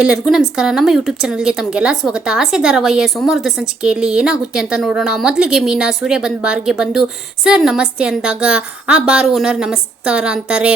ಎಲ್ಲರಿಗೂ ನಮಸ್ಕಾರ. ನಮ್ಮ ಯೂಟ್ಯೂಬ್ ಚಾನಲ್ಗೆ ತಮಗೆಲ್ಲ ಸ್ವಾಗತ. ಆಸೆ ಧಾರಾವಾಹಿಯ ಸೋಮವಾರದ ಸಂಚಿಕೆಯಲ್ಲಿ ಏನಾಗುತ್ತೆ ಅಂತ ನೋಡೋಣ. ಮೊದಲಿಗೆ ಮೀನಾ ಸೂರ್ಯ ಬಂದ್ ಬಾರ್ಗೆ ಬಂದು, ಸರ್, ನಮಸ್ತೆ ಅಂದಾಗ, ಆ ಬಾರ್ ಓನರ್ ನಮಸ್ಕಾರ ಅಂತಾರೆ.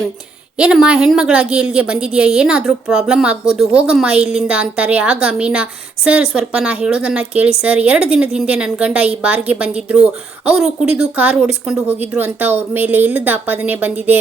ಏನಮ್ಮ, ಹೆಣ್ಮಗಳಾಗಿ ಇಲ್ಲಿಗೆ ಬಂದಿದೆಯಾ ಏನಾದರೂ ಪ್ರಾಬ್ಲಮ್ ಆಗ್ಬೋದು? ಹೋಗಮ್ಮ ಇಲ್ಲಿಂದ ಅಂತಾರೆ. ಆಗ ಮೀನಾ, ಸರ್, ಸ್ವಲ್ಪ ನಾ ಹೇಳೋದನ್ನು ಕೇಳಿ, ಸರ್. ಎರಡು ದಿನದ ಹಿಂದೆ ನನ್ನ ಗಂಡ ಈ ಬಾರ್ಗೆ ಬಂದಿದ್ರು. ಅವರು ಕುಡಿದು ಕಾರ್ ಓಡಿಸ್ಕೊಂಡು ಹೋಗಿದ್ರು ಅಂತ ಅವ್ರ ಮೇಲೆ ಇಲ್ಲದ ಆಪಾದನೆ ಬಂದಿದೆ.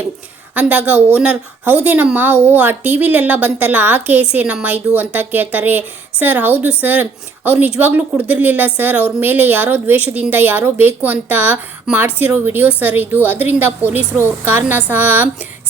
ಅಂದಾಗ ಓನರ್ ಹೌದೇನಮ್ಮ ಓ ಆ ಟಿ ವಿಲೆಲ್ಲ ಬಂತಲ್ಲ, ಆ ಕೇಸೇನಮ್ಮ ಇದು ಅಂತ ಕೇಳ್ತಾರೆ. ಸರ್ ಹೌದು ಸರ್ ಅವ್ರು ನಿಜವಾಗ್ಲೂ ಕುಡ್ದಿರಲಿಲ್ಲ ಸರ್ ಅವ್ರ ಮೇಲೆ ಯಾರೋ ದ್ವೇಷದಿಂದ ಯಾರೋ ಬೇಕು ಅಂತ ಮಾಡಿಸಿರೋ ವಿಡಿಯೋ ಸರ್ ಇದು. ಅದರಿಂದ ಪೊಲೀಸರು ಅವ್ರ ಕಾರ್ನ ಸಹ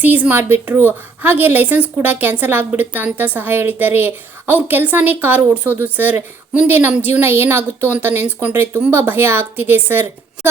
ಸೀಸ್ ಮಾಡಿಬಿಟ್ರು. ಹಾಗೆ ಲೈಸೆನ್ಸ್ ಕೂಡ ಕ್ಯಾನ್ಸಲ್ ಆಗಿಬಿಡುತ್ತಾ ಅಂತ ಸಹ ಹೇಳಿದ್ದಾರೆ. ಅವ್ರ ಕೆಲಸನೇ ಕಾರ್ ಓಡಿಸೋದು ಸರ್ ಮುಂದೆ ನಮ್ಮ ಜೀವನ ಏನಾಗುತ್ತೋ ಅಂತ ನೆನೆಸ್ಕೊಂಡ್ರೆ ತುಂಬ ಭಯ ಆಗ್ತಿದೆ ಸರ್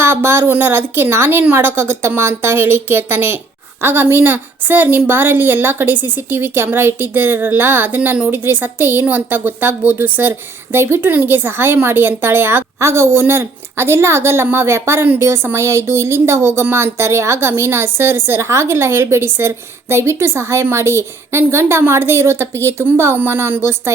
ಆ ಬಾರ್ ಓನರ್ ಅದಕ್ಕೆ ನಾನೇನು ಮಾಡೋಕ್ಕಾಗುತ್ತಮ್ಮ ಅಂತ ಹೇಳಿ ಕೇಳ್ತಾನೆ. ಆಗ ಮೀನಾ, ಸರ್ ನಿಮ್ಮ ಬಾರಲ್ಲಿ ಎಲ್ಲ ಕಡೆ C C T V camera ಇಟ್ಟಿದ್ದಾರಲ್ಲ, ಅದನ್ನು ನೋಡಿದರೆ ಸತ್ಯ ಏನು ಅಂತ ಗೊತ್ತಾಗ್ಬೋದು, ಸರ್. ದಯವಿಟ್ಟು ನನಗೆ ಸಹಾಯ ಮಾಡಿ ಅಂತಾಳೆ. ಆಗ ಆಗ ಓನರ್, ಅದೆಲ್ಲ ಆಗಲ್ಲಮ್ಮ, ವ್ಯಾಪಾರ ನಡೆಯೋ ಸಮಯ ಇದು, ಇಲ್ಲಿಂದ ಹೋಗಮ್ಮ ಅಂತಾರೆ. ಆಗ ಮೀನಾ, ಸರ್ ಸರ್, ಹಾಗೆಲ್ಲ ಹೇಳಬೇಡಿ ಸರ್, ದಯವಿಟ್ಟು ಸಹಾಯ ಮಾಡಿ. ನನ್ನ ಗಂಡ ಮಾಡದೇ ಇರೋ ತಪ್ಪಿಗೆ ತುಂಬ ಅವಮಾನ ಅನುಭವಿಸ್ತಾ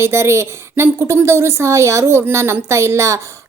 ಇದ್ದಾರೆ. ನಮ್ಮ ಕುಟುಂಬದವರು ಸಹ ಯಾರೂ ಅವ್ರನ್ನ ನಂಬ್ತಾ ಇಲ್ಲ.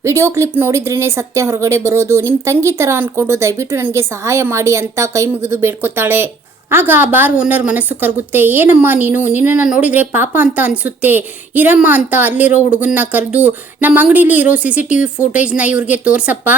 ವಿಡಿಯೋ ಕ್ಲಿಪ್ ನೋಡಿದ್ರೇ ಸತ್ಯ ಹೊರಗಡೆ ಬರೋದು. ನಿಮ್ಮ ತಂಗಿ ಥರ ಅಂದ್ಕೊಂಡು ದಯವಿಟ್ಟು ನನಗೆ ಸಹಾಯ ಮಾಡಿ ಅಂತ ಕೈ ಮುಗಿದು ಬೇಡ್ಕೊತಾಳೆ. ಆಗ ಆ ಬಾರ್ ಓನರ್ ಮನಸ್ಸು ಕರಗುತ್ತೆ, ಏನಮ್ಮ ನೀನು? ನಿನ್ನನ್ನು ನೋಡಿದರೆ ಪಾಪ ಅಂತ ಅನಿಸುತ್ತೆ. ಇರಮ್ಮ ಅಂತ ಅಲ್ಲಿರೋ ಹುಡುಗನ್ನ ಕರೆದು, ನಮ್ಮ ಅಂಗಡಿಲಿ ಇರೋ ಸಿ ಸಿ ಟಿ ವಿ ಫೋಟೇಜ್ನ ಇವ್ರಿಗೆ ತೋರ್ಸಪ್ಪ.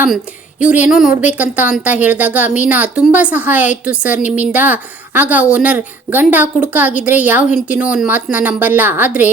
ಇವ್ರೇನೋ ನೋಡ್ಬೇಕಂತ ಅಂತ ಹೇಳಿದಾಗ, ಮೀನಾ, ತುಂಬ ಸಹಾಯ ಆಯಿತು ಸರ್ ನಿಮ್ಮಿಂದ. ಆಗ ಓನರ್, ಗಂಡ ಕುಡುಕ ಆಗಿದ್ರೆ ಯಾವ ಹೆಂಡ್ತಿನೋ ಒಂದು ಮಾತನ್ನ ನಂಬಲ್ಲ. ಆದರೆ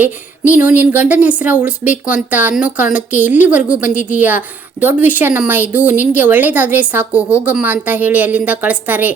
ನೀನು ನಿನ್ನ ಗಂಡನ ಹೆಸರ ಉಳಿಸ್ಬೇಕು ಅಂತ ಅನ್ನೋ ಕಾರಣಕ್ಕೆ ಇಲ್ಲಿವರೆಗೂ ಬಂದಿದೀಯಾ ದೊಡ್ಡ ವಿಷಯ ನಮ್ಮ ಇದು. ನಿನಗೆ ಒಳ್ಳೇದಾದರೆ ಸಾಕು. ಹೋಗಮ್ಮ ಅಂತ ಹೇಳಿ ಅಲ್ಲಿಂದ ಕಳಿಸ್ತಾರೆ.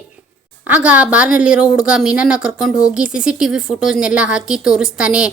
ಆಗ ಆ ಬಾರ್ನಲ್ಲಿರೋ ಹುಡುಗ ಮೀನನ್ನ ಕರ್ಕೊಂಡು ಹೋಗಿ ಸಿ ಸಿ ಟಿ ವಿ ಫೋಟೋಸ್ನೆಲ್ಲ ಹಾಕಿ ತೋರಿಸ್ತಾನೆ.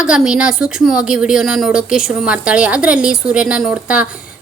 ಆಗ ಮೀನಾ ಸೂಕ್ಷ್ಮವಾಗಿ ವಿಡಿಯೋನ ನೋಡೋಕೆ ಶುರು ಮಾಡ್ತಾಳೆ. ಅದರಲ್ಲಿ ಸೂರ್ಯನ ನೋಡ್ತಾ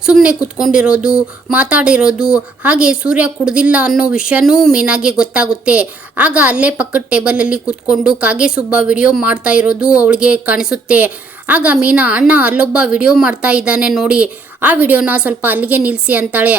ಸುಮ್ಮನೆ ಕುತ್ಕೊಂಡಿರೋದು, ಮಾತಾಡಿರೋದು, ಹಾಗೆ ಸೂರ್ಯ ಕುಡ್ದಿಲ್ಲ ಅನ್ನೋ ವಿಷಯನೂ ಮೀನಾಗೆ ಗೊತ್ತಾಗುತ್ತೆ. ಆಗ ಅಲ್ಲೇ ಪಕ್ಕದ ಟೇಬಲಲ್ಲಿ ಕುತ್ಕೊಂಡು ಕಾಗೆ ಸುಬ್ಬ ವಿಡಿಯೋ ಮಾಡ್ತಾ ಇರೋದು ಅವಳಿಗೆ ಕಾಣಿಸುತ್ತೆ. ಆಗ ಮೀನಾ, ಅಣ್ಣ, ಅಲ್ಲೊಬ್ಬ ವಿಡಿಯೋ ಮಾಡ್ತಾ ಇದ್ದಾನೆ ನೋಡಿ. ಆ ವಿಡಿಯೋನ ಸ್ವಲ್ಪ ಅಲ್ಲಿಗೆ ನಿಲ್ಲಿಸಿ ಅಂತಾಳೆ.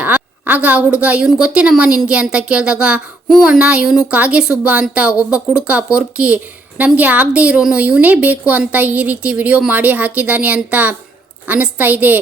ಆಗ ಆ ಹುಡುಗ, ಇವನು ಗೊತ್ತೇನಮ್ಮ ನಿನಗೆ? ಅಂತ ಕೇಳಿದಾಗ, ಹ್ಞೂ ಅಣ್ಣ, ಇವನು ಕಾಗೆ ಸುಬ್ಬ ಅಂತ ಒಬ್ಬ ಕುಡುಕ ಪೊರ್ಕಿ ನಮಗೆ ಆಗದೆ ಇರೋನು, ಇವನೇ ಬೇಕು ಅಂತ ಈ ರೀತಿ ವಿಡಿಯೋ ಮಾಡಿ ಹಾಕಿದ್ದಾನೆ ಅಂತ ಅನಿಸ್ತಾ ಇದೆ.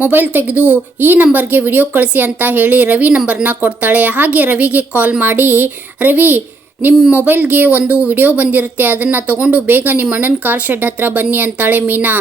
ಮೊಬೈಲ್ ತೆಗೆದು ಈ ನಂಬರ್ಗೆ ವಿಡಿಯೋ ಕಳಿಸಿ ಅಂತ ಹೇಳಿ ರವಿ ನಂಬರ್ನ ಕೊಡ್ತಾಳೆ. ಹಾಗೆ ರವಿಗೆ ಕಾಲ್ ಮಾಡಿ, ರವಿ ನಿಮ್ಮ ಮೊಬೈಲ್ಗೆ ಒಂದು ವಿಡಿಯೋ ಬಂದಿರುತ್ತೆ, ಅದನ್ನು ತಗೊಂಡು ಬೇಗ ನಿಮ್ಮ ಅಣ್ಣನ ಕಾರ್ ಶೆಡ್ ಹತ್ರ ಬನ್ನಿ ಅಂತಾಳೆ ಮೀನಾ.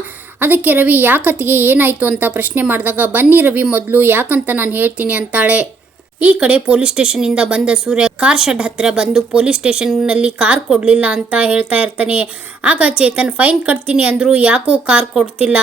ಅದಕ್ಕೆ ರವಿ, ಯಾಕತ್ತಿಗೆ ಏನಾಯ್ತು ಅಂತ ಪ್ರಶ್ನೆ ಮಾಡಿದಾಗ, ಬನ್ನಿ ರವಿ ಮೊದಲು, ಯಾಕಂತ ನಾನು ಹೇಳ್ತೀನಿ ಅಂತಾಳೆ. ಈ ಕಡೆ ಪೊಲೀಸ್ ಸ್ಟೇಷನ್ನಿಂದ ಬಂದ ಸೂರ್ಯ, ಕಾರ್ ಶೆಡ್ ಹತ್ರ ಬಂದು ಪೊಲೀಸ್ ಸ್ಟೇಷನ್ನಲ್ಲಿ ಕಾರ್ ಕೊಡಲಿಲ್ಲ ಅಂತ ಹೇಳ್ತಾ ಇರ್ತಾನೆ. ಆಗ ಚೇತನ್, ಫೈನ್ ಕಟ್ತೀನಿ ಅಂದ್ರು, ಯಾಕೋ ಕಾರ್ ಕೊಡ್ತಿಲ್ಲ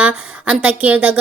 ಅಂತ ಕೇಳಿದಾಗ,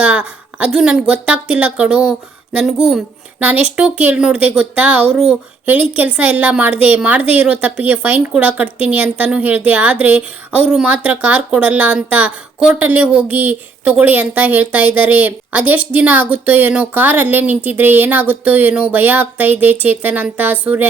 ಅದು ನನಗೆ ಗೊತ್ತಾಗ್ತಿಲ್ಲ ಕಣೋ, ನನಗೂ. ನಾನೆಷ್ಟೋ ಕೇಳಿ ನೋಡಿದೆ ಗೊತ್ತಾ? ಅವರು ಹೇಳಿದ ಕೆಲಸ ಎಲ್ಲ ಮಾಡಿದೆ. ಮಾಡದೇ ಇರೋ ತಪ್ಪಿಗೆ ಫೈನ್ ಕೂಡ ಕಟ್ತೀನಿ ಅಂತಲೂ ಹೇಳಿದೆ. ಆದರೆ, ಅವರು ಮಾತ್ರ ಕಾರ್ ಕೊಡಲ್ಲ ಅಂತ ಕೋರ್ಟಲ್ಲೇ ಹೋಗಿ ತಗೊಳ್ಳಿ ಅಂತ ಹೇಳ್ತಾ ಇದ್ದಾರೆ. ಅದೆಷ್ಟು ದಿನ ಆಗುತ್ತೋ ಏನೋ ಕಾರಲ್ಲೇ ನಿಂತಿದ್ರೆ ಏನಾಗುತ್ತೋ ಏನೋ ಭಯ ಆಗ್ತಾ ಇದೆ ಚೇತನ್ ಅಂತ. ಸೂರ್ಯ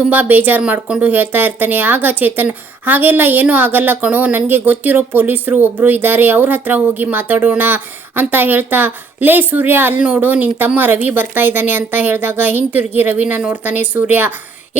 ತುಂಬಾ ಬೇಜಾರು ಮಾಡ್ಕೊಂಡು ಹೇಳ್ತಾ ಇರ್ತಾನೆ. ಆಗ ಚೇತನ್, ಹಾಗೆಲ್ಲ ಏನೂ ಆಗಲ್ಲ ಕಣೋ. ನನಗೆ ಗೊತ್ತಿರೋ ಪೊಲೀಸರು ಒಬ್ರು ಇದ್ದಾರೆ. ಅವ್ರ ಹತ್ರ ಹೋಗಿ ಮಾತಾಡೋಣ ಅಂತ ಹೇಳ್ತಾ, ಲೇ ಸೂರ್ಯ, ಅಲ್ಲಿ ನೋಡು. ನಿನ್ ತಮ್ಮ ರವಿ ಬರ್ತಾ ಇದ್ದಾನೆ ಅಂತ ಹೇಳಿದಾಗ ಹಿಂತಿರುಗಿ ರವಿನ ನೋಡ್ತಾನೆ ಸೂರ್ಯ.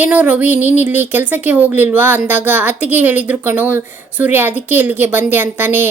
ಏನೋ ರವಿ, ನೀನಿಲ್ಲಿ ಕೆಲಸಕ್ಕೆ ಹೋಗ್ಲಿಲ್ವಾ? ಅಂದಾಗ, ಅತ್ತಿಗೆ ಹೇಳಿದ್ರು ಕಣೋ. ಸೂರ್ಯ, ಅದಕ್ಕೆ ಇಲ್ಲಿಗೆ ಬಂದೆ ಅಂತಾನೆ.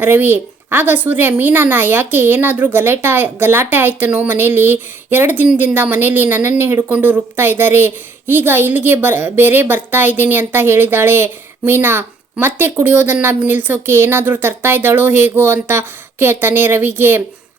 ರವಿ. ಆಗ ಸೂರ್ಯ, ಮೀನಾನ, ಯಾಕೆ ಏನಾದರೂ ಗಲಾಟ ಗಲಾಟೆ ಆಯ್ತನೋ ಮನೆಯಲ್ಲಿ ಎರಡು ದಿನದಿಂದ ಮನೆಯಲ್ಲಿ ನನ್ನನ್ನೇ ಹಿಡ್ಕೊಂಡು ರುಬ್ತಾ ಇದ್ದಾರೆ. ಈಗ ಇಲ್ಲಿಗೆ ಬ ಬೇರೆ ಬರ್ತಾ ಇದ್ದೀನಿ ಅಂತ ಹೇಳಿದಾಳೆ. ಮೀನಾ, ಮತ್ತೆ ಕುಡಿಯೋದನ್ನ ನಿಲ್ಸೋಕೆ ಏನಾದರೂ ತರ್ತಾ ಇದ್ದಾಳೋ ಹೇಗೋ ಅಂತ ಕೇಳ್ತಾನೆ ರವಿಗೆ.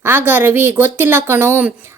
ಆಗ ರವಿ, ಗೊತ್ತಿಲ್ಲ ಕಣೋ,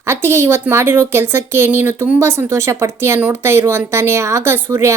ಅತ್ತಿಗೆ ಇವತ್ತು ಮಾಡಿರೋ ಕೆಲಸಕ್ಕೆ ನೀನು ತುಂಬ ಸಂತೋಷ ಪಡ್ತೀಯ ನೋಡ್ತಾ ಇರು ಅಂತಾನೆ. ಆಗ ಸೂರ್ಯ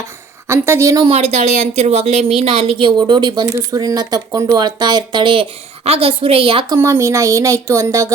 ಅಂಥದ್ದೇನೋ ಮಾಡಿದಾಳೆ ಅಂತಿರುವಾಗಲೇ ಮೀನಾ ಅಲ್ಲಿಗೆ ಓಡೋಡಿ ಬಂದು ಸೂರ್ಯನ ತಪ್ಕೊಂಡು ಅಳ್ತಾ ಇರ್ತಾಳೆ. ಆಗ ಸೂರ್ಯ, ಯಾಕಮ್ಮ ಮೀನಾ, ಏನಾಯ್ತು? ಅಂದಾಗ,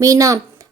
ಮೀನಾ,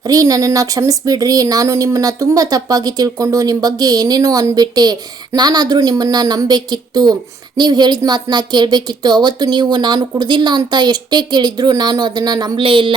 ರೀ, ನನ್ನನ್ನು ಕ್ಷಮಿಸ್ಬಿಡ್ರಿ. ನಾನು ನಿಮ್ಮನ್ನು ತುಂಬ ತಪ್ಪಾಗಿ ತಿಳ್ಕೊಂಡು ನಿಮ್ಮ ಬಗ್ಗೆ ಏನೇನೋ ಅಂದ್ಬಿಟ್ಟೆ ನಾನಾದರೂ ನಿಮ್ಮನ್ನು ನಂಬಬೇಕಿತ್ತು ನೀವು ಹೇಳಿದ ಮಾತನ್ನ ಕೇಳಬೇಕಿತ್ತು. ಅವತ್ತು ನೀವು ನಾನು ಕುಡ್ದಿಲ್ಲ ಅಂತ ಎಷ್ಟೇ ಕೇಳಿದ್ರು ನಾನು ಅದನ್ನು ನಂಬಲೇ ಇಲ್ಲ.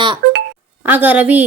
ಆಗ ರವಿ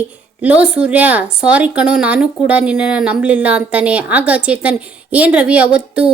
ಲೋ ಸೂರ್ಯ, ಸಾರಿ ಕಣೋ, ನಾನು ಕೂಡ ನಿನ್ನನ್ನು ನಂಬಲಿಲ್ಲ ಅಂತಾನೆ. ಆಗ ಚೇತನ್, ಏನು ರವಿ, ಅವತ್ತು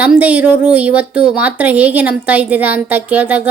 ನಮ್ಮದೇ ಇರೋರು ಇವತ್ತು ಮಾತ್ರ ಹೇಗೆ ನಂಬ್ತಾ ಇದ್ದೀರಾ ಅಂತ ಕೇಳಿದಾಗ,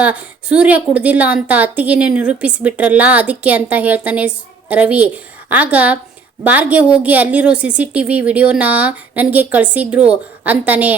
ಸೂರ್ಯ ಕುಡ್ದಿಲ್ಲ ಅಂತ ಅತ್ತಿಗೆನೇ ನಿರೂಪಿಸಿಬಿಟ್ರಲ್ಲ, ಅದಕ್ಕೆ ಅಂತ ಹೇಳ್ತಾನೆ ರವಿ. ಆಗ ಬಾರ್ಗೆ ಹೋಗಿ ಅಲ್ಲಿರೋ ಸಿ ಸಿ ಟಿ ವಿ ವಿಡಿಯೋನ ನನಗೆ ಕಳಿಸಿದ್ರು ಅಂತಾನೆ.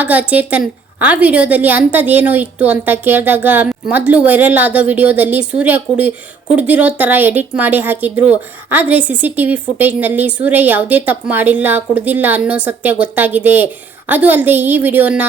ಆಗ ಚೇತನ್ ಆ ವಿಡಿಯೋದಲ್ಲಿ ಅಂಥದ್ದೇನೋ ಇತ್ತು ಅಂತ ಕೇಳಿದಾಗ ಮೊದಲು ವೈರಲ್ ಆದ ವಿಡಿಯೋದಲ್ಲಿ ಸೂರ್ಯ ಕುಡಿ ಕುಡ್ದಿರೋ ಥರ ಎಡಿಟ್ ಮಾಡಿ ಹಾಕಿದ್ರು. ಆದರೆ ಸಿ ಸಿ ಟಿ ವಿ ಫುಟೇಜ್ನಲ್ಲಿ ಸೂರ್ಯ ಯಾವುದೇ ತಪ್ಪು ಮಾಡಿಲ್ಲ, ಕುಡ್ದಿಲ್ಲ ಅನ್ನೋ ಸತ್ಯ ಗೊತ್ತಾಗಿದೆ. ಅದು ಅಲ್ಲದೆ ಈ ವಿಡಿಯೋನ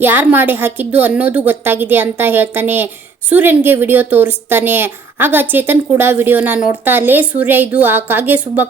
ಯಾರು ಮಾಡಿ ಹಾಕಿದ್ದು ಅನ್ನೋದು ಗೊತ್ತಾಗಿದೆ ಅಂತ ಹೇಳ್ತಾನೆ. ಸೂರ್ಯನ್ಗೆ ವಿಡಿಯೋ ತೋರಿಸ್ತಾನೆ. ಆಗ ಚೇತನ್ ಕೂಡ ವಿಡಿಯೋನ ನೋಡ್ತಾ, ಲೇ ಸೂರ್ಯ, ಇದು ಆ ಕಾಗೆ ಸುಬ್ಬ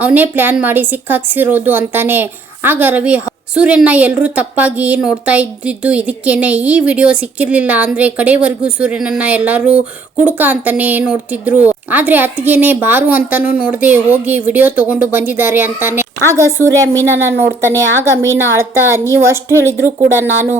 ಅವನೇ ಪ್ಲ್ಯಾನ್ ಮಾಡಿ ಸಿಕ್ಕಾಕ್ಸಿರೋದು ಅಂತಾನೆ. ಆಗ ರವಿ "ಹ- ಸೂರ್ಯನ ಎಲ್ಲರೂ ತಪ್ಪಾಗಿ ನೋಡ್ತಾ ಇದ್ದಿದ್ದು ಇದಕ್ಕೇನೆ ಈ ವಿಡಿಯೋ ಸಿಕ್ಕಿರ್ಲಿಲ್ಲ ಅಂದ್ರೆ ಕಡೆವರೆಗೂ ಸೂರ್ಯನನ್ನ ಎಲ್ಲರೂ ಕುಡುಕ ಅಂತಾನೆ ನೋಡ್ತಿದ್ರು. ಆದ್ರೆ ಅತ್ತಿಗೆನೆ ಬಾರು ಅಂತಾನು ನೋಡದೆ ಹೋಗಿ ವಿಡಿಯೋ ತಗೊಂಡು ಬಂದಿದ್ದಾರೆ ಅಂತಾನೆ. ಆಗ ಸೂರ್ಯ ಮೀನನ್ನ ನೋಡ್ತಾನೆ. ಆಗ ಮೀನಾ ಅಳ್ತಾ, ನೀವು ಅಷ್ಟು ಹೇಳಿದ್ರು ಕೂಡ ನಾನು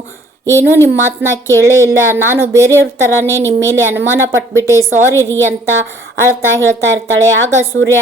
ಏನೂ ನಿಮ್ಮ ಮಾತನ್ನ ಕೇಳೇ ಇಲ್ಲ. ನಾನು ಬೇರೆಯವ್ರ ತರಾನೇ ನಿಮ್ಮ ಮೇಲೆ ಅನುಮಾನ ಪಟ್ಬಿಟ್ಟೆ. ಸಾರಿ ರೀ ಅಂತ ಅಳ್ತಾ ಹೇಳ್ತಾ ಇರ್ತಾಳೆ. ಆಗ ಸೂರ್ಯ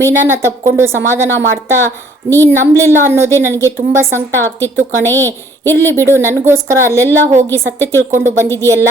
ಮೀನಾನ ತಪ್ಕೊಂಡು ಸಮಾಧಾನ ಮಾಡ್ತಾ, ನೀನು ನಂಬಲಿಲ್ಲ ಅನ್ನೋದೇ ನನಗೆ ತುಂಬ ಸಂಕಟ ಆಗ್ತಿತ್ತು ಕಣೆ. ಇರಲಿ ಬಿಡು, ನನಗೋಸ್ಕರ ಅಲ್ಲೆಲ್ಲ ಹೋಗಿ ಸತ್ಯ ತಿಳ್ಕೊಂಡು ಬಂದಿದೆಯಲ್ಲ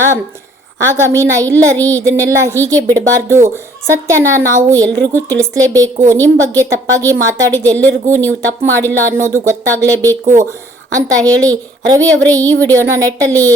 ಆಗ ಮೀನಾ, ಇಲ್ಲ ರೀ, ಇದನ್ನೆಲ್ಲ ಹೀಗೆ ಬಿಡಬಾರ್ದು. ಸತ್ಯನ ನಾವು ಎಲ್ರಿಗೂ ತಿಳಿಸ್ಲೇಬೇಕು. ನಿಮ್ಮ ಬಗ್ಗೆ ತಪ್ಪಾಗಿ ಮಾತಾಡಿದ ಎಲ್ಲರಿಗೂ ನೀವು ತಪ್ಪು ಮಾಡಿಲ್ಲ ಅನ್ನೋದು ಗೊತ್ತಾಗಲೇಬೇಕು ಅಂತ ಹೇಳಿ ರವಿ ಅವರೇ ಈ ವಿಡಿಯೋನ ನೆಟ್ಟಲ್ಲಿ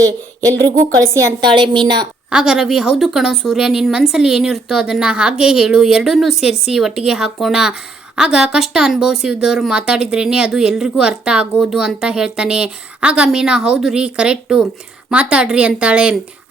ಎಲ್ರಿಗೂ ಕಳಿಸಿ ಅಂತಾಳೆ ಮೀನಾ. ಆಗ ರವಿ, ಹೌದು ಕಣೋ ಸೂರ್ಯ ನಿನ್ನ ಮನಸ್ಸಲ್ಲಿ ಏನಿರುತ್ತೋ ಅದನ್ನ ಹಾಗೆ ಹೇಳು, ಎರಡನ್ನೂ ಸೇರಿಸಿ ಒಟ್ಟಿಗೆ ಹಾಕೋಣ. ಆಗ ಕಷ್ಟ ಅನುಭವಿಸಿದವರು ಮಾತಾಡಿದ್ರೇನೆ ಅದು ಎಲ್ರಿಗೂ ಅರ್ಥ ಆಗೋದು ಅಂತ ಹೇಳ್ತಾನೆ. ಆಗ ಮೀನಾ, ಹೌದು ರೀ, ಕರೆಕ್ಟು, ಮಾತಾಡ್ರಿ ಅಂತಾಳೆ.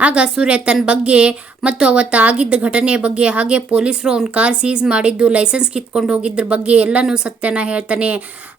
ಆಗ ಸೂರ್ಯ ತನ್ನ ಬಗ್ಗೆ ಮತ್ತು ಅವತ್ತು ಆಗಿದ್ದ ಘಟನೆ ಬಗ್ಗೆ, ಹಾಗೆ ಪೊಲೀಸರು ಅವ್ನ ಕಾರ್ ಸೀಸ್ ಮಾಡಿದ್ದು, ಲೈಸೆನ್ಸ್ ಕಿತ್ಕೊಂಡು ಹೋಗಿದ್ರ ಬಗ್ಗೆ ಎಲ್ಲನೂ ಸತ್ಯನ ಹೇಳ್ತಾನೆ.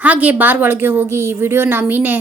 ಹಾಗೆ ಬಾರ್ ಒಳಗೆ ಹೋಗಿ ಈ ವಿಡಿಯೋನ ಮೀನೆ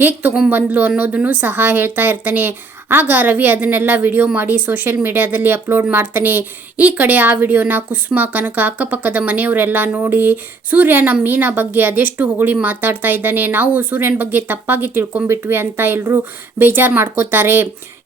ಹೇಗೆ ತೊಗೊಂಬಂದ್ಲು ಅನ್ನೋದನ್ನು ಸಹ ಹೇಳ್ತಾ ಇರ್ತಾನೆ. ಆಗ ರವಿ ಅದನ್ನೆಲ್ಲ ವಿಡಿಯೋ ಮಾಡಿ ಸೋಷಿಯಲ್ ಮೀಡಿಯಾದಲ್ಲಿ ಅಪ್ಲೋಡ್ ಮಾಡ್ತಾನೆ. ಈ ಕಡೆ ಆ ವಿಡಿಯೋನ ಕುಸುಮ, ಕನಕ ಅಕ್ಕಪಕ್ಕದ ಮನೆಯವರೆಲ್ಲ ನೋಡಿ ಸೂರ್ಯ ನಮ್ಮ ಮೀನಾ ಬಗ್ಗೆ ಅದೆಷ್ಟು ಹೊಗಳಿ ಮಾತಾಡ್ತಾ ಇದ್ದಾನೆ, ನಾವು ಸೂರ್ಯನ ಬಗ್ಗೆ ತಪ್ಪಾಗಿ ತಿಳ್ಕೊಂಡ್ಬಿಟ್ವಿ ಅಂತ ಎಲ್ಲರೂ ಬೇಜಾರು ಮಾಡ್ಕೋತಾರೆ.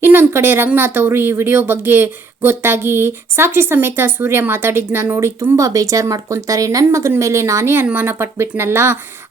ಇನ್ನೊಂದು ಕಡೆ ರಂಗನಾಥ್ ಅವರು ಈ ವಿಡಿಯೋ ಬಗ್ಗೆ ಗೊತ್ತಾಗಿ, ಸಾಕ್ಷಿ ಸಮೇತ ಸೂರ್ಯ ಮಾತಾಡಿದ್ನ ನೋಡಿ ತುಂಬ ಬೇಜಾರು ಮಾಡ್ಕೊತಾರೆ. ನನ್ನ ಮಗನ ಮೇಲೆ ನಾನೇ ಅನುಮಾನ ಪಟ್ಬಿಟ್ನಲ್ಲ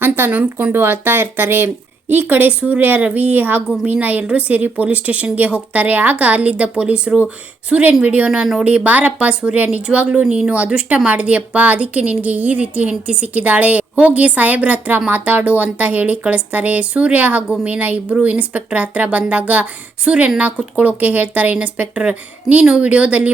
ಅಂತ ನೊಂದ್ಕೊಂಡು ಅಳ್ತಾ ಇರ್ತಾರೆ. ಈ ಕಡೆ ಸೂರ್ಯ, ರವಿ ಹಾಗೂ ಮೀನಾ ಎಲ್ಲರೂ ಸೇರಿ ಪೊಲೀಸ್ ಸ್ಟೇಷನ್ಗೆ ಹೋಗ್ತಾರೆ. ಆಗ ಅಲ್ಲಿದ್ದ ಪೊಲೀಸರು, ಸೂರ್ಯನ ವಿಡಿಯೋನ ನೋಡಿ, ಬಾರಪ್ಪ ಸೂರ್ಯ, ನಿಜವಾಗ್ಲೂ ನೀನು ಅದೃಷ್ಟ ಮಾಡಿದೆಯಪ್ಪ, ಅದಕ್ಕೆ ನಿನಗೆ ಈ ರೀತಿ ಹೆಂಡತಿ ಸಿಕ್ಕಿದಾಳೆ ಹೋಗಿ ಸಾಹೇಬ್ರ ಹತ್ರ ಮಾತಾಡು ಅಂತ ಹೇಳಿ ಕಳಿಸ್ತಾರೆ. ಸೂರ್ಯ ಹಾಗೂ ಮೀನಾ ಇಬ್ರು ಇನ್ಸ್ಪೆಕ್ಟರ್ ಹತ್ರ ಬಂದಾಗ ಸೂರ್ಯನ ಕುತ್ಕೊಳ್ಳೋಕೆ ಹೇಳ್ತಾರೆ ಇನ್ಸ್ಪೆಕ್ಟರ್ ನೀನು ವಿಡಿಯೋದಲ್ಲಿ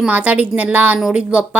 ಮಾತಾಡಿದ್ನೆಲ್ಲ ನೋಡಿದ್ವಪ್ಪ.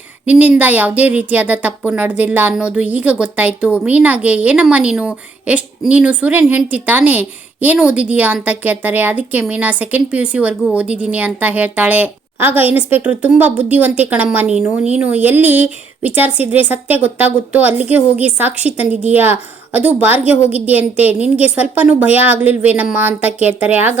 ನಿನ್ನಿಂದ ಯಾವುದೇ ರೀತಿಯಾದ ತಪ್ಪು ನಡೆದಿಲ್ಲ ಅನ್ನೋದು ಈಗ ಗೊತ್ತಾಯಿತು. ಮೀನಾಗೆ, ಏನಮ್ಮ ನೀನು? ಎಷ್ಟು, ನೀನು ಸೂರ್ಯನ್ ಹೆಂಡ್ತಿ ತಾನೇ? ಏನು ಓದಿದೀಯಾ? ಅಂತ ಕೇಳ್ತಾರೆ. ಅದಕ್ಕೆ ಮೀನಾ ಸೆಕೆಂಡ್ ಪಿ ಯು ಸಿವರೆಗೂ ಓದಿದ್ದೀನಿ ಅಂತ ಹೇಳ್ತಾಳೆ. ಆಗ ಇನ್ಸ್ಪೆಕ್ಟ್ರು ತುಂಬ ಬುದ್ಧಿವಂತೆ ಕಣಮ್ಮ ನೀನು ನೀನು ಎಲ್ಲಿ ವಿಚಾರಿಸಿದ್ರೆ ಸತ್ಯ ಗೊತ್ತಾಗುತ್ತೋ ಅಲ್ಲಿಗೆ ಹೋಗಿ ಸಾಕ್ಷಿ ತಂದಿದೀಯಾ ಅದು ಬಾರ್ಗೆ ಹೋಗಿದ್ದೆಯಂತೆ ನಿನಗೆ ಸ್ವಲ್ಪನೂ ಭಯ ಆಗಲಿಲ್ವೇನಮ್ಮ ಅಂತ ಕೇಳ್ತಾರೆ. ಆಗ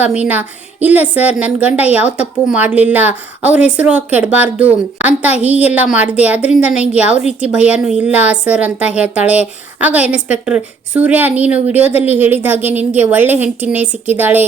ಮೀನಾ, ಇಲ್ಲ ಸರ್ ನನ್ನ ಗಂಡ ಯಾವ ತಪ್ಪು ಮಾಡಲಿಲ್ಲ. ಅವ್ರ ಹೆಸರು ಕೆಡಬಾರ್ದು ಅಂತ ಹೀಗೆಲ್ಲ ಮಾಡಿದೆ. ಅದರಿಂದ ನನಗೆ ಯಾವ ರೀತಿ ಭಯನೂ ಇಲ್ಲ ಸರ್ ಅಂತ ಹೇಳ್ತಾಳೆ. ಆಗ ಇನ್ಸ್ಪೆಕ್ಟರ್, ಸೂರ್ಯ, ನೀನು ವಿಡಿಯೋದಲ್ಲಿ ಹೇಳಿದ ಹಾಗೆ ನಿನಗೆ ಒಳ್ಳೆ ಹೆಂಡತಿನೇ ಸಿಕ್ಕಿದ್ದಾಳೆ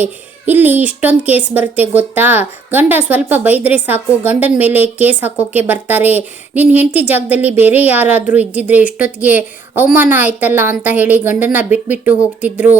ಇಲ್ಲಿ ಇಷ್ಟೊಂದು ಕೇಸ್ ಬರುತ್ತೆ ಗೊತ್ತಾ? ಗಂಡ ಸ್ವಲ್ಪ ಬೈದ್ರೆ ಸಾಕು, ಗಂಡನ ಮೇಲೆ ಕೇಸ್ ಹಾಕೋಕೆ ಬರ್ತಾರೆ. ನಿನ್ನ ಹೆಂಡತಿ ಜಾಗದಲ್ಲಿ ಬೇರೆ ಯಾರಾದರೂ ಇದ್ದಿದ್ರೆ ಇಷ್ಟೊತ್ತಿಗೆ ಅವಮಾನ ಆಯ್ತಲ್ಲ ಅಂತ ಹೇಳಿ ಗಂಡನ ಬಿಟ್ಬಿಟ್ಟು ಹೋಗ್ತಿದ್ರು.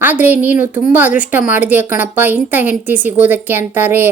ಆದ್ರೆ ನೀನು ತುಂಬಾ ಅದೃಷ್ಟ ಮಾಡಿದೆಯ ಕಣಪ್ಪ, ಇಂಥ ಹೆಂಡತಿ ಸಿಗೋದಕ್ಕೆ ಅಂತಾರೆ.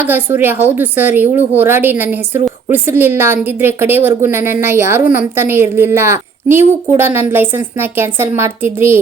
ಆಗ ಸೂರ್ಯ, ಹೌದು ಸರ್, ಇವಳು ಹೋರಾಡಿ ನನ್ನ ಹೆಸರು ಉಳಿಸಿರ್ಲಿಲ್ಲ ಅಂದಿದ್ರೆ ಕಡೆವರೆಗೂ ನನ್ನನ್ನ ಯಾರೂ ನಂಬ್ತಾನೆ ಇರಲಿಲ್ಲ. ನೀವು ಕೂಡ ನನ್ನ ಲೈಸೆನ್ಸ್ನ ಕ್ಯಾನ್ಸಲ್ ಮಾಡ್ತಿದ್ರಿ.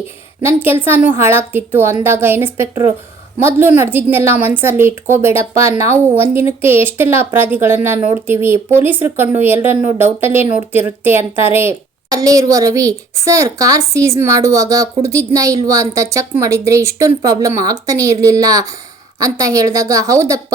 ನನ್ನ ಕೆಲಸನೂ ಹಾಳಾಗ್ತಿತ್ತು. ಅಂದಾಗ ಇನ್ಸ್ಪೆಕ್ಟರ್, ಮೊದಲು ನಡೆದಿದ್ನೆಲ್ಲ ಮನಸ್ಸಲ್ಲಿ ಇಟ್ಕೋಬೇಡಪ್ಪ. ನಾವು ಒಂದಿನಕ್ಕೆ ಎಷ್ಟೆಲ್ಲ ಅಪರಾಧಿಗಳನ್ನ ನೋಡ್ತೀವಿ? ಪೊಲೀಸರ ಕಣ್ಣು ಎಲ್ಲರನ್ನೂ ಡೌಟಲ್ಲೇ ನೋಡ್ತಿರುತ್ತೆ ಅಂತಾರೆ. ಅಲ್ಲೇ ಇರುವ ರವಿ, ಸರ್, ಕಾರ್ ಸೀಸ್ ಮಾಡುವಾಗ ಕುಡ್ದಿದ್ನಾ ಇಲ್ವಾ ಅಂತ ಚೆಕ್ ಮಾಡಿದ್ರೆ ಇಷ್ಟೊಂದು ಪ್ರಾಬ್ಲಮ್ ಆಗ್ತಾನೆ ಇರಲಿಲ್ಲ ಅಂತ ಹೇಳಿದಾಗ, ಹೌದಪ್ಪ,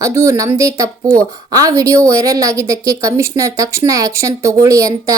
ಅದು ನಮ್ಮದೇ ತಪ್ಪು. ಆ ವಿಡಿಯೋ ವೈರಲ್ ಆಗಿದ್ದಕ್ಕೆ ಕಮಿಷನರ್ ತಕ್ಷಣ ಆ್ಯಕ್ಷನ್ ತಗೊಳ್ಳಿ ಅಂತ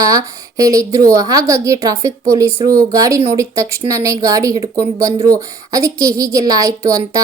ಹೇಳಿದ್ರು. ಹಾಗಾಗಿ ಟ್ರಾಫಿಕ್ ಪೊಲೀಸರು ಗಾಡಿ ನೋಡಿದ ತಕ್ಷಣನೇ ಗಾಡಿ ಹಿಡ್ಕೊಂಡು ಬಂದರು. ಅದಕ್ಕೆ ಹೀಗೆಲ್ಲ ಆಯಿತು ಅಂತ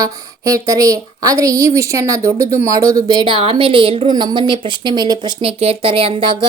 ಹೇಳ್ತಾರೆ. ಆದರೆ ಈ ವಿಷಯನ ದೊಡ್ಡದು ಮಾಡೋದು ಬೇಡ. ಆಮೇಲೆ ಎಲ್ಲರೂ ನಮ್ಮನ್ನೇ ಪ್ರಶ್ನೆ ಮೇಲೆ ಪ್ರಶ್ನೆ ಕೇಳ್ತಾರೆ ಅಂದಾಗ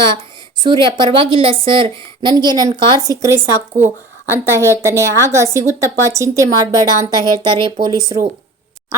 ಸೂರ್ಯ, ಪರವಾಗಿಲ್ಲ ಸರ್. ನನಗೆ ನನ್ನ ಕಾರ್ ಸಿಕ್ಕರೆ ಸಾಕು ಅಂತ ಹೇಳ್ತಾನೆ. ಆಗ ಸಿಗುತ್ತಪ್ಪ, ಚಿಂತೆ ಮಾಡಬೇಡ ಅಂತ ಹೇಳ್ತಾರೆ ಪೊಲೀಸರು.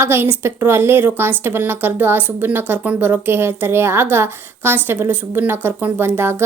ಆಗ ಇನ್ಸ್ಪೆಕ್ಟ್ರು ಅಲ್ಲೇ ಇರೋ ಕಾನ್ಸ್ಟೇಬಲ್ನ ಕರೆದು ಆ ಸುಬ್ಬನ್ನ ಕರ್ಕೊಂಡು ಬರೋಕ್ಕೆ ಹೇಳ್ತಾರೆ. ಆಗ ಕಾನ್ಸ್ಟೇಬಲ್ ಸುಬ್ಬನ್ನ ಕರ್ಕೊಂಡು ಬಂದಾಗ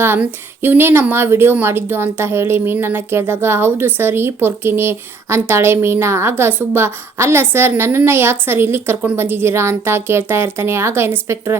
ಇವನೇ ನಮ್ಮ ವಿಡಿಯೋ ಮಾಡಿದ್ದು? ಅಂತ ಹೇಳಿ ಮೀನನ್ನು ಕೇಳಿದಾಗ, ಹೌದು ಸರ್, ಈ ಪೊರ್ಕಿನಿ ಅಂತಾಳೆ ಮೀನಾ. ಆಗ ಸುಬ್ಬ, ಅಲ್ಲ ಸರ್, ನನ್ನನ್ನು ಯಾಕೆ ಸರ್ ಇಲ್ಲಿಗೆ ಕರ್ಕೊಂಡು ಬಂದಿದ್ದೀರಾ? ಅಂತ ಕೇಳ್ತಾ ಇರ್ತಾನೆ. ಆಗ ಇನ್ಸ್ಪೆಕ್ಟರ್,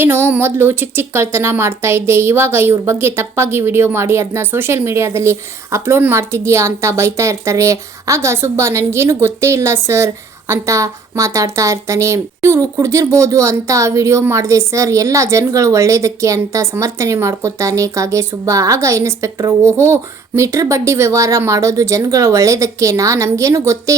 ಏನೋ ಮೊದಲು ಚಿಕ್ಕ ಚಿಕ್ಕ ಕಳ್ತನ ಮಾಡ್ತಾ ಇದ್ದೆ. ಇವಾಗ ಇವ್ರ ಬಗ್ಗೆ ತಪ್ಪಾಗಿ ವಿಡಿಯೋ ಮಾಡಿ ಅದನ್ನ ಸೋಷಿಯಲ್ ಮೀಡಿಯಾದಲ್ಲಿ ಅಪ್ಲೋಡ್ ಮಾಡ್ತಿದ್ದೀಯಾ? ಅಂತ ಬೈತಾ ಇರ್ತಾರೆ. ಆಗ ಸುಬ್ಬ, ನನಗೇನು ಗೊತ್ತೇ ಇಲ್ಲ ಸರ್. ಅಂತ ಮಾತಾಡ್ತಾ ಇರ್ತಾನೆ. ಇವರು ಕುಡ್ದಿರ್ಬೋದು ಅಂತ ವಿಡಿಯೋ ಮಾಡಿದೆ ಸರ್ ಎಲ್ಲ ಜನಗಳು ಒಳ್ಳೇದಕ್ಕೆ ಅಂತ ಸಮರ್ಥನೆ ಮಾಡ್ಕೋತಾನೆ ಕಾಗೆ ಸುಬ್ಬ. ಆಗ ಇನ್ಸ್ಪೆಕ್ಟರ್ ಓಹೋ ಮೀಟರ್ ಬಡ್ಡಿ ವ್ಯವಹಾರ ಮಾಡೋದು ಜನಗಳ ಒಳ್ಳೇದಕ್ಕೇನಾ? ನಮಗೇನು ಗೊತ್ತೇ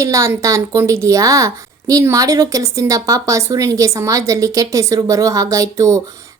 ಇಲ್ಲ ಅಂತ ಅನ್ಕೊಂಡಿದೀಯಾ? ನೀನು ಮಾಡಿರೋ ಕೆಲಸದಿಂದ ಪಾಪ ಸೂರ್ಯನಿಗೆ ಸಮಾಜದಲ್ಲಿ ಕೆಟ್ಟ ಹೆಸರು ಬರೋ ಹಾಗಾಯ್ತು.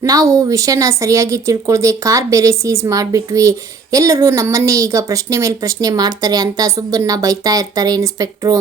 ನಾವು ವಿಷಯನ ಸರಿಯಾಗಿ ತಿಳ್ಕೊಳ್ಳದೆ ಕಾರ್ ಬೇರೆ ಸೀಸ್ ಮಾಡಿಬಿಟ್ವಿ. ಎಲ್ಲರೂ ನಮ್ಮನ್ನೇ ಈಗ ಪ್ರಶ್ನೆ ಮೇಲೆ ಪ್ರಶ್ನೆ ಮಾಡ್ತಾರೆ ಅಂತ ಸುಬ್ಬನ್ನ ಬೈತಾ ಇರ್ತಾರೆ ಇನ್ಸ್ಪೆಕ್ಟ್ರು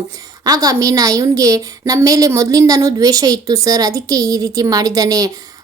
ಆಗ ಮೀನಾ ಇವನಿಗೆ ನಮ್ಮ ಮೇಲೆ ಮೊದಲಿಂದನೂ ದ್ವೇಷ ಇತ್ತು ಸರ್, ಅದಕ್ಕೆ ಈ ರೀತಿ ಮಾಡಿದ್ದಾನೆ.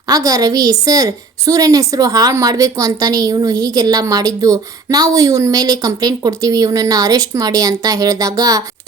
ಆಗ ರವಿ, ಸರ್, ಸೂರ್ಯನ ಹೆಸರು ಹಾಳು ಮಾಡಬೇಕು ಅಂತಾನೆ ಇವನು ಹೀಗೆಲ್ಲ ಮಾಡಿದ್ದು. ನಾವು ಇವನ ಮೇಲೆ ಕಂಪ್ಲೇಂಟ್ ಕೊಡ್ತೀವಿ, ಇವನನ್ನು ಅರೆಸ್ಟ್ ಮಾಡಿ ಅಂತ ಹೇಳಿದಾಗ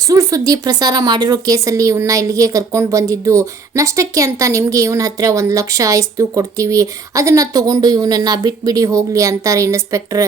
ಸುಳ್ಳು ಸುದ್ದಿ ಪ್ರಸಾರ ಮಾಡಿರೋ ಕೇಸಲ್ಲಿ ಇವನ್ನ ಇಲ್ಲಿಗೆ ಕರ್ಕೊಂಡು ಬಂದಿದ್ದು ನಷ್ಟಕ್ಕೆ ಅಂತ ನಿಮಗೆ ಇವನ ಹತ್ರ ಒಂದು ಲಕ್ಷ ಆಯಿಸ್ತು ಕೊಡ್ತೀವಿ. ಅದನ್ನ ತಗೊಂಡು ಇವನನ್ನ ಬಿಟ್ಬಿಡಿ ಹೋಗ್ಲಿ ಅಂತಾರೆ ಇನ್ಸ್ಪೆಕ್ಟರ್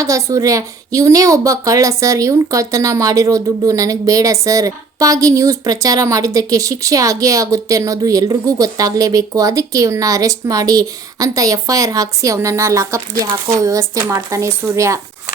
ಆಗ ಸೂರ್ಯ, ಇವನೇ ಒಬ್ಬ ಕಳ್ಳ ಸರ್. ಇವನ್ ಕಳ್ತನ ಮಾಡಿರೋ ದುಡ್ಡು ನನಗೆ ಬೇಡ ಸರ್. ತಪ್ಪಾಗಿ ನ್ಯೂಸ್ ಪ್ರಚಾರ ಮಾಡಿದ್ದಕ್ಕೆ ಶಿಕ್ಷೆ ಆಗೇ ಆಗುತ್ತೆ ಅನ್ನೋದು ಎಲ್ರಿಗೂ ಗೊತ್ತಾಗಲೇಬೇಕು. ಅದಕ್ಕೆ ಇವನ್ನ ಅರೆಸ್ಟ್ ಮಾಡಿ ಅಂತ ಎಫ್ ಐ ಆರ್ ಹಾಕಿಸಿ ಅವನನ್ನ ಲಾಕಪ್ಗೆ ಹಾಕೋ ವ್ಯವಸ್ಥೆ ಮಾಡ್ತಾನೆ ಸೂರ್ಯ.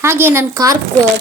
ಹಾಗೆ ನನ್ನ ಕಾರ್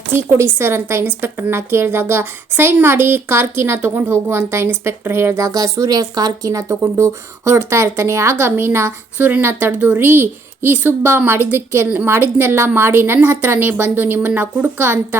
ಕೀ ಕೊಡಿ ಸರ್ ಅಂತ ಇನ್ಸ್ಪೆಕ್ಟರ್ನ ಕೇಳಿದಾಗ ಸೈನ್ ಮಾಡಿ ಕಾರ್ ಕೀನ ತೊಗೊಂಡು ಹೋಗು ಅಂತ ಇನ್ಸ್ಪೆಕ್ಟರ್ ಹೇಳಿದಾಗ, ಸೂರ್ಯ ಕಾರ್ ಕೀನ ತೊಗೊಂಡು ಹೊರಡ್ತಾ ಇರ್ತಾನೆ. ಆಗ ಮೀನಾ, ಸೂರ್ಯನ ತಡೆದು, ರೀ, ಈ ಸುಬ್ಬ ಮಾಡಿದ್ದಕ್ಕೆ ಮಾಡಿದ್ನೆಲ್ಲ ಮಾಡಿ ನನ್ನ ಹತ್ರನೇ ಬಂದು ನಿಮ್ಮನ್ನ ಕುಡುಕ ಅಂತ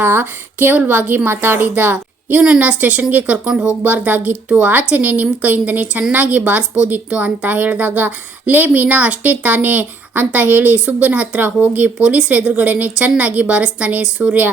ಕೇವಲವಾಗಿ ಮಾತಾಡಿದ. ಇವನನ್ನ ಸ್ಟೇಷನ್ಗೆ ಕರ್ಕೊಂಡು ಹೋಗಬಾರ್ದಾಗಿತ್ತು. ಆಚೆನೆ ನಿಮ್ಮ ಕೈಯಿಂದನೇ ಚೆನ್ನಾಗಿ ಬಾರಿಸ್ಬೋದಿತ್ತು ಅಂತ ಹೇಳಿದಾಗ, ಲೇ ಮೀನಾ, ಅಷ್ಟೇ ತಾನೇ ಅಂತ ಹೇಳಿ ಸುಬ್ಬನ ಹತ್ರ ಹೋಗಿ ಪೊಲೀಸರ ಎದುರುಗಡೆನೆ ಚೆನ್ನಾಗಿ ಬಾರಿಸ್ತಾನೆ ಸೂರ್ಯ.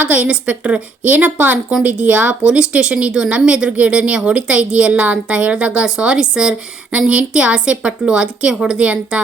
ಆಗ ಇನ್ಸ್ಪೆಕ್ಟರ್, ಏನಪ್ಪ ಅನ್ಕೊಂಡಿದೀಯಾ ಪೊಲೀಸ್ ಸ್ಟೇಷನ್ ಇದು ನಮ್ಮ ಎದುರುಗೇಡನೆ ಹೊಡಿತಾ ಇದೆಯಲ್ಲ ಅಂತ ಹೇಳಿದಾಗ, ಸಾರಿ ಸರ್ ನನ್ನ ಹೆಂಡತಿ ಆಸೆ ಪಟ್ಲು ಅದಕ್ಕೆ ಹೊಡೆದೆ ಅಂತ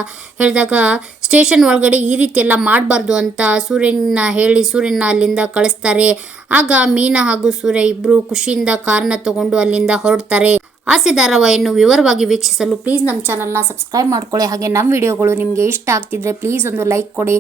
ಹೇಳಿದಾಗ, ಸ್ಟೇಷನ್ ಒಳಗಡೆ ಈ ರೀತಿ ಎಲ್ಲ ಮಾಡಬಾರ್ದು ಅಂತ ಸೂರ್ಯನ ಹೇಳಿ ಸೂರ್ಯನ ಅಲ್ಲಿಂದ ಕಳಿಸ್ತಾರೆ. ಆಗ ಮೀನಾ ಹಾಗೂ ಸೂರ್ಯ ಇಬ್ರು ಖುಷಿಯಿಂದ ಕಾರ್ನ ತಗೊಂಡು ಅಲ್ಲಿಂದ ಹೊರಡ್ತಾರೆ. ಆಸೆ ಧಾರಾವಾಹಿಯನ್ನು ವಿವರವಾಗಿ ವೀಕ್ಷಿಸಲು ಪ್ಲೀಸ್ ನಮ್ಮ ಚಾನಲ್ನ ಸಬ್ಸ್ಕ್ರೈಬ್ ಮಾಡ್ಕೊಳ್ಳಿ. ಹಾಗೆ ನಮ್ಮ ವಿಡಿಯೋಗಳು ನಿಮಗೆ ಇಷ್ಟ ಆಗ್ತಿದ್ರೆ ಪ್ಲೀಸ್ ಒಂದು ಲೈಕ್ ಕೊಡಿ.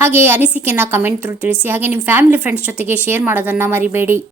ಹಾಗೆ ಅನಿಸಿಕೆನ ಕಮೆಂಟ್ ತಿಳಿಸಿ. ಹಾಗೆ ನಿಮ್ಮ ಫ್ಯಾಮಿಲಿ ಫ್ರೆಂಡ್ಸ್ ಜೊತೆಗೆ ಶೇರ್ ಮಾಡೋದನ್ನು ಮರಿಬೇಡಿ.